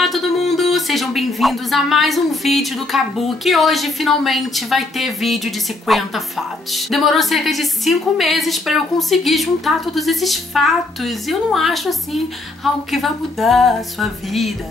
Olá todo mundo, sejam bem-vindos a mais um vídeo do Cabu que hoje finalmente vai ter vídeo de 50 fatos. Demorou cerca de 5 meses pra eu conseguir juntar todos esses fatos e eu não acho assim algo que vai mudar a sua vida.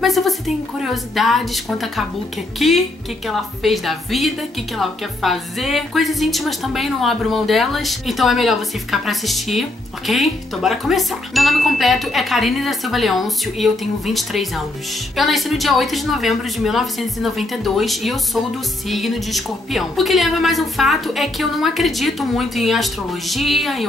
Mas se você tem curiosidades quanto a Kabuki aqui, o que, que ela fez da vida, o que, que ela quer fazer, coisas íntimas também, não abro mão delas. Então é melhor você ficar pra assistir, ok? Então bora começar. Meu nome completo é Karine da Silva Leôncio e eu tenho 23 anos. Eu nasci no dia 8 de novembro de 1992 e eu sou do signo de escorpião. O que leva mais um fato é que eu não acredito muito em astrologia, em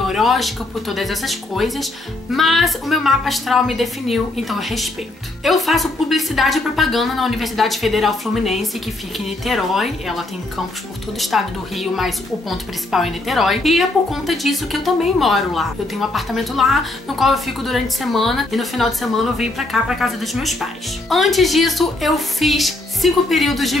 horóscopo, todas essas coisas, mas o meu mapa astral me definiu, então eu respeito. Eu faço publicidade e propaganda na Universidade Federal Fluminense, que fica em Niterói. Ela tem campus por todo o estado do Rio, mas o ponto principal é Niterói. E é por conta disso que eu também moro lá. Eu tenho um apartamento lá, no qual eu fico durante a semana, e no final de semana eu venho pra cá, pra casa dos meus pais. Antes disso, eu fiz cinco períodos de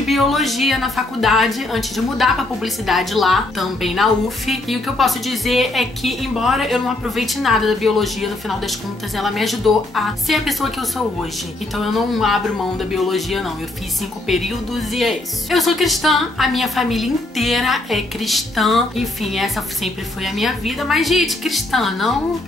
biologia na faculdade antes de mudar para publicidade lá, também na UF. E o que eu posso dizer é que, embora eu não aproveite nada da biologia, no final das contas, ela me ajudou a ser a pessoa que eu sou hoje. Então eu não abro mão da biologia, não. Eu fiz cinco períodos e é isso. Eu sou cristã, a minha família inteira é cristã. Enfim, essa sempre foi a minha vida. Mas, gente, cristã, não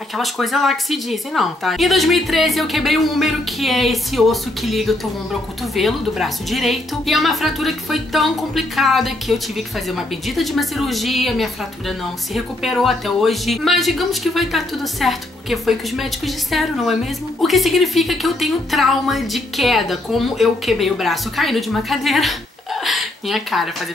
aquelas coisas lá que se dizem, não, tá? Em 2013 eu quebrei um húmero, que é esse osso que liga o teu ombro ao cotovelo do braço direito. E é uma fratura que foi tão complicada que eu tive que fazer uma bendita de uma cirurgia. Minha fratura não se recuperou até hoje. Mas digamos que vai estar tudo certo, porque foi o que os médicos disseram, não é mesmo? O que significa que eu tenho trauma de queda, como eu quebrei o braço caindo de uma cadeira. Minha cara, fazer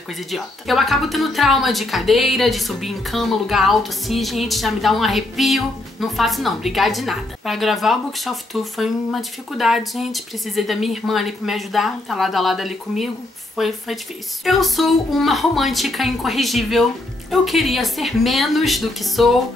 coisa idiota. Eu acabo tendo trauma de cadeira, de subir em cama, lugar alto assim, gente, já me dá um arrepio. Não faço não, brigar de nada. Pra gravar o Bookshelf Tour foi uma dificuldade, gente. Precisei da minha irmã ali pra me ajudar, tá lado a lado ali comigo. Foi, foi difícil. Eu sou uma romântica incorrigível. Eu queria ser menos do que sou,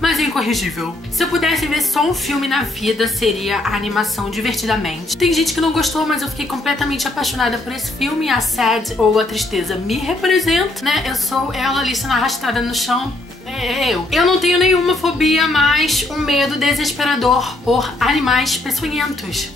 mas é incorrigível. Se eu pudesse ver só um filme na vida, seria a animação Divertidamente. Tem gente que não gostou, mas eu fiquei completamente apaixonada por esse filme. A sad ou a tristeza me representa, né? Eu sou ela ali sendo arrastada no chão é, eu. Eu não tenho nenhuma fobia, mas um medo desesperador por animais peçonhentos.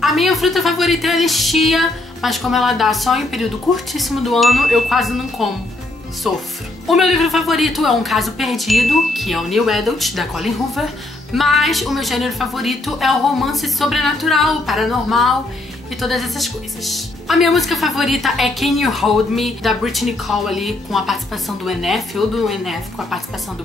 A minha fruta favorita é a lixia, mas como ela dá só em período curtíssimo do ano, eu quase não como. Sofro. O meu livro favorito é Um Caso Perdido, que é o New Adult, da Colin Hoover, mas o meu gênero favorito é o romance sobrenatural, paranormal e todas essas coisas. A minha música favorita é Can You Hold Me, da Britney Cole ali, com a participação do NF, ou do NF com a participação do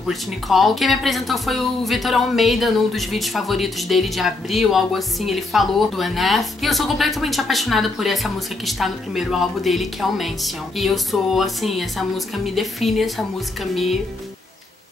Britney Cole. Quem me apresentou foi o Vitor Almeida, num dos vídeos favoritos dele de abril, algo assim, ele falou do NF. E eu sou completamente apaixonada por essa música que está no primeiro álbum dele, que é o Mention. E eu sou, assim, essa música me define, essa música me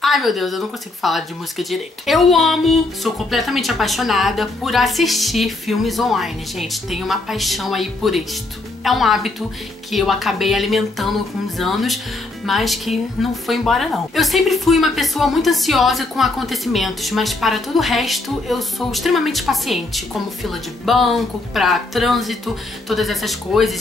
Ai meu Deus, eu não consigo falar de música direito. Eu amo, sou completamente apaixonada por assistir filmes online, gente. Tenho uma paixão aí por isto. É um hábito que eu acabei alimentando com os anos, mas que não foi embora não. Eu sempre fui uma pessoa muito ansiosa com acontecimentos, mas para todo o resto eu sou extremamente paciente, como fila de banco, para trânsito, todas essas coisas,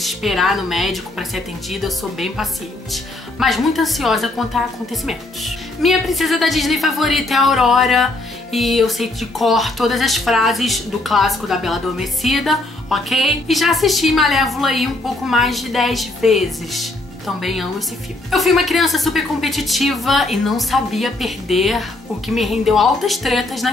esperar no médico para ser atendida, eu sou bem paciente, mas muito ansiosa quanto a acontecimentos. Minha princesa da Disney favorita é a Aurora e eu sei de cor todas as frases do clássico da Bela Adormecida, ok? E já assisti Malévola aí um pouco mais de 10 vezes. Também amo esse filme. Eu fui uma criança super competitiva e não sabia perder, o que me rendeu altas tretas na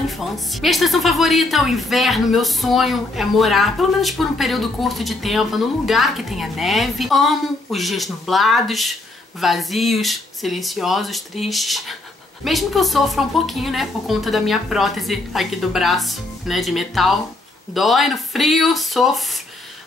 infância. Minha estação favorita é o inverno, meu sonho é morar, pelo menos por um período curto de tempo, num lugar que tenha neve. Amo os dias nublados, vazios, silenciosos, tristes. Mesmo que eu sofra um pouquinho, né, por conta da minha prótese aqui do braço, né, de metal. Dói no frio, sofro,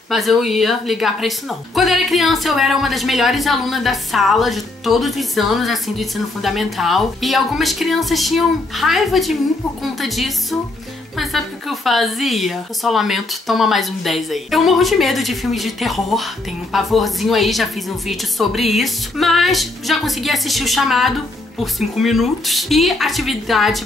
mas eu ia ligar pra isso não. Quando eu era criança, eu era uma das melhores alunas da sala de todos os anos, assim, do ensino fundamental. E algumas crianças tinham raiva de mim por conta disso. Mas sabe o que eu fazia? Eu só lamento, toma mais um 10 aí. Eu morro de medo de filmes de terror, tenho um pavorzinho aí, já fiz um vídeo sobre isso. Mas já consegui assistir o chamado por 5 minutos. E atividade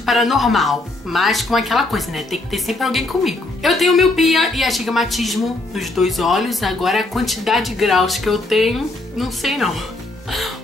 paranormal. Mas com aquela coisa, né? Tem que ter sempre alguém comigo. Eu tenho miopia e astigmatismo nos dois olhos. Agora a quantidade de graus que eu tenho, não sei não.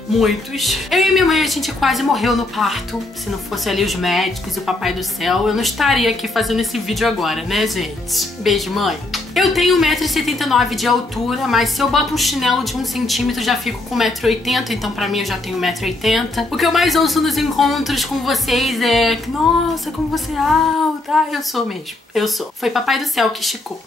Muitos. Eu e minha mãe, a gente quase morreu no parto. Se não fosse ali os médicos e o papai do céu, eu não estaria aqui fazendo esse vídeo agora, né, gente? Beijo, mãe. Eu tenho 1,79m de altura, mas se eu boto um chinelo de 1 centímetro já fico com 1,80m, então pra mim eu já tenho 1,80m. O que eu mais ouço nos encontros com vocês é Nossa, como você é alta! Ah, eu sou mesmo, eu sou. Foi papai do céu que esticou.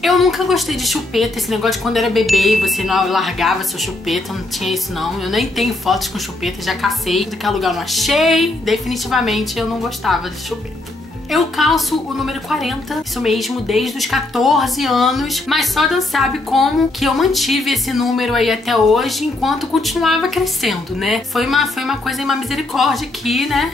Eu nunca gostei de chupeta, esse negócio de quando era bebê e você não largava seu chupeta, não tinha isso não. Eu nem tenho fotos com chupeta, já cacei, do que lugar eu não achei. Definitivamente eu não gostava de chupeta. Eu calço o número 40, isso mesmo, desde os 14 anos, mas só Deus sabe como que eu mantive esse número aí até hoje, enquanto continuava crescendo, né? Foi uma, foi uma coisa, uma misericórdia aqui, né?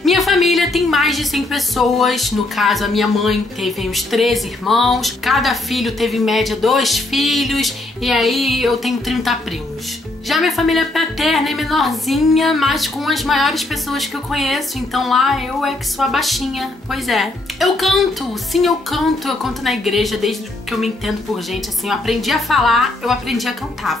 Minha família tem mais de 100 pessoas, no caso a minha mãe teve uns 13 irmãos, cada filho teve em média dois filhos, e aí eu tenho 30 primos. Já minha família paterna é menorzinha, mas com as maiores pessoas que eu conheço, então lá eu é que sou a baixinha. Pois é. Eu canto, sim, eu canto. Eu canto na igreja desde que eu me entendo por gente, assim. Eu aprendi a falar, eu aprendi a cantar,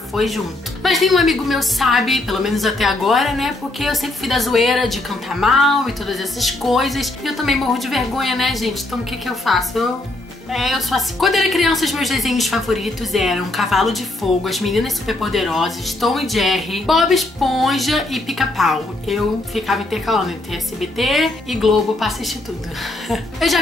foi junto. Mas tem um amigo meu sabe, pelo menos até agora, né? Porque eu sempre fui da zoeira de cantar mal e todas essas coisas. E eu também morro de vergonha, né, gente? Então o que que eu faço? Eu é, eu sou assim. Quando era criança, os meus desenhos favoritos eram Cavalo de Fogo, As Meninas Superpoderosas, Tom e Jerry, Bob Esponja e Pica-Pau. Eu ficava intercalando entre SBT e Globo pra assistir tudo. eu já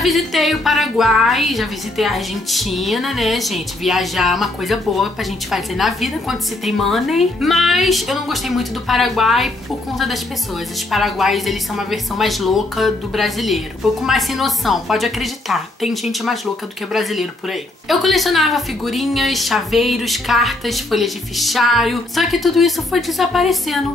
visitei o Paraguai, já visitei a Argentina, né, gente? Viajar é uma coisa boa pra gente fazer na vida quando se tem money. Mas eu não gostei muito do Paraguai por conta das pessoas. Os paraguaios, eles são uma versão mais louca do brasileiro. Um pouco mais sem noção, pode acreditar. Tem gente mais louca do que brasileiro por aí. Eu colecionava figurinhas, chaveiros, cartas, folhas de fichário, só que tudo isso foi desaparecendo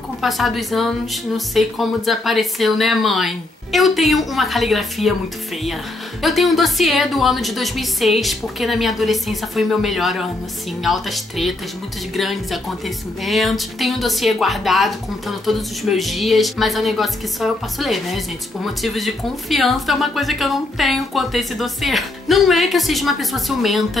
com o passar dos anos. Não sei como desapareceu, né, mãe? Eu tenho uma caligrafia muito feia. Eu tenho um dossiê do ano de 2006, porque na minha adolescência foi o meu melhor ano, assim, altas tretas, muitos grandes acontecimentos. Tenho um dossiê guardado, contando todos os meus dias, mas é um negócio que só eu posso ler, né, gente? Por motivos de confiança, é uma coisa que eu não tenho quanto a esse dossiê. Não é que eu seja uma pessoa ciumenta,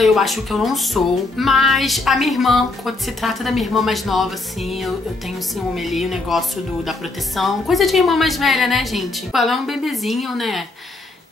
eu acho que eu não sou, mas a minha irmã, quando se trata da minha irmã mais nova, assim, eu, eu tenho ciúme ali, o negócio do, da proteção. Coisa de irmã mais velha, né, gente? É um bebezinho, né?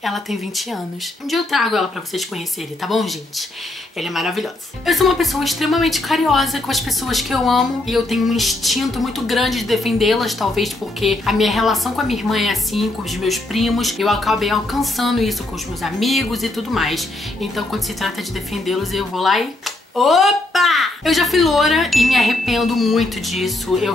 Ela tem 20 anos. Um dia eu trago ela pra vocês conhecerem, tá bom, gente? Ela é maravilhosa. Eu sou uma pessoa extremamente carinhosa com as pessoas que eu amo e eu tenho um instinto muito grande de defendê-las, talvez porque a minha relação com a minha irmã é assim, com os meus primos. Eu acabei alcançando isso com os meus amigos e tudo mais. Então, quando se trata de defendê-los, eu vou lá e Opa! Eu já fui loura e me arrependo muito disso. Eu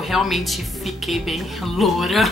realmente fiquei bem loura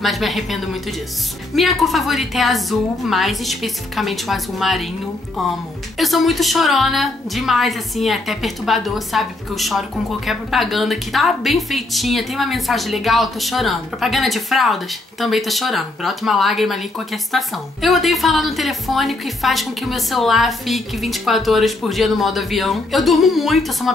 mas me arrependo muito disso. Minha cor favorita é azul, mais especificamente o azul marinho. Amo. Eu sou muito chorona, demais, assim, é até perturbador, sabe? Porque eu choro com qualquer propaganda que tá bem feitinha, tem uma mensagem legal, tô chorando. Propaganda de fraldas, também tô chorando. Brota uma lágrima ali em qualquer situação. Eu odeio falar no telefone, que faz com que o meu celular fique 24 horas por dia no modo avião. Eu durmo muito, eu sou uma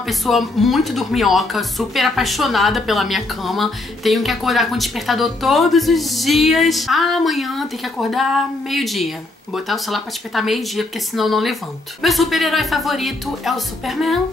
pessoa muito dorminhoca, super apaixonada pela minha cama. Tenho que acordar com o despertador todos os dias. Ah, amanhã tem que acordar meio-dia. Botar o celular pra despertar meio-dia, porque senão eu não levanto. Meu super-herói favorito é o Superman,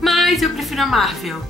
mas eu prefiro a Marvel.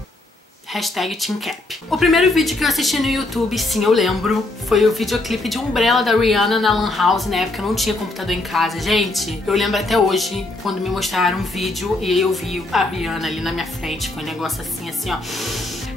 Hashtag TeamCap. O primeiro vídeo que eu assisti no YouTube, sim, eu lembro, foi o videoclipe de Umbrella da Rihanna na Lan House. Na época eu não tinha computador em casa. Gente, eu lembro até hoje, quando me mostraram um vídeo e eu vi a Rihanna ali na minha frente. Foi um negócio assim, assim, ó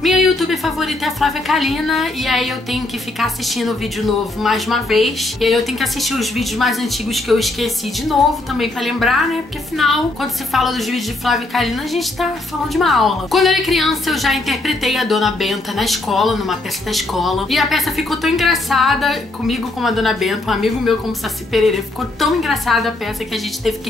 minha youtuber favorita é a Flávia Kalina e aí eu tenho que ficar assistindo o vídeo novo mais uma vez. E aí eu tenho que assistir os vídeos mais antigos que eu esqueci de novo também pra lembrar, né? Porque afinal, quando se fala dos vídeos de Flávia Kalina, a gente tá falando de uma aula. Quando eu era criança, eu já interpretei a Dona Benta na escola, numa peça da escola. E a peça ficou tão engraçada comigo como a Dona Benta, um amigo meu como Saci Pereira. Ficou tão engraçada a peça que a gente teve que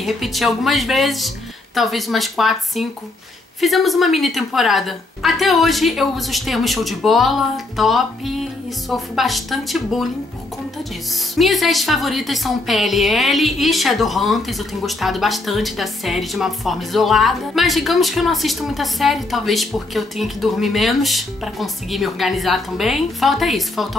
repetir algumas vezes, talvez umas 4, 5 Fizemos uma mini temporada. Até hoje eu uso os termos show de bola, top e sofro bastante bullying por conta disso. Minhas séries favoritas são PLL e Shadowhunters, eu tenho gostado bastante da série de uma forma isolada, mas digamos que eu não assisto muita série, talvez porque eu tenho que dormir menos para conseguir me organizar também. Falta isso, falta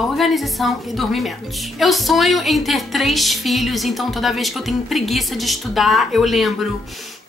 organização e dormir menos. Eu sonho em ter três filhos, então toda vez que eu tenho preguiça de estudar, eu lembro,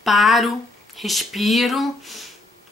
paro, respiro,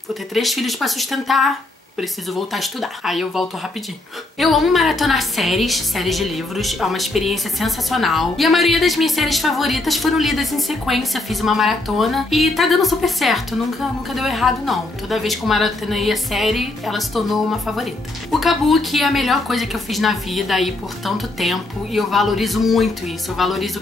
vou ter três filhos para sustentar, preciso voltar a estudar. Aí eu volto rapidinho. Eu amo maratonar séries, séries de livros, é uma experiência sensacional. E a maioria das minhas séries favoritas foram lidas em sequência, fiz uma maratona e tá dando super certo, nunca, nunca deu errado não. Toda vez que eu maratonei a série, ela se tornou uma favorita. O Kabuki é a melhor coisa que eu fiz na vida aí por tanto tempo e eu valorizo muito isso. Eu valorizo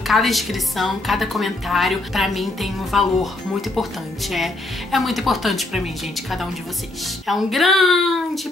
cada inscrição, cada comentário. Pra mim tem um valor muito importante. É, é muito importante pra mim, gente, cada um de vocês. É um grande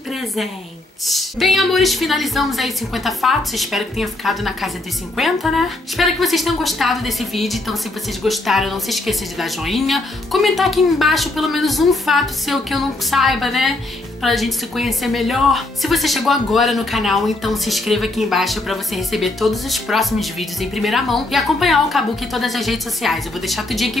presente. Bem, amores, finalizamos aí 50 fatos. Espero que tenha ficado na casa dos 50, né? Espero que vocês tenham gostado desse vídeo. Então, se vocês gostaram, não se esqueça de dar joinha. Comentar aqui embaixo pelo menos um fato seu que eu não saiba, né? Pra gente se conhecer melhor. Se você chegou agora no canal, então se inscreva aqui embaixo pra você receber todos os próximos vídeos em primeira mão e acompanhar o Kabuki em todas as redes sociais. Eu vou deixar tudinho aqui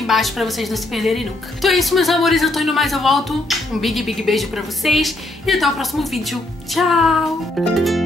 embaixo pra vocês não se perderem nunca. Então é isso, meus amores. Eu tô indo mais, eu volto. Um big, big beijo pra vocês e até o próximo vídeo. Tchau!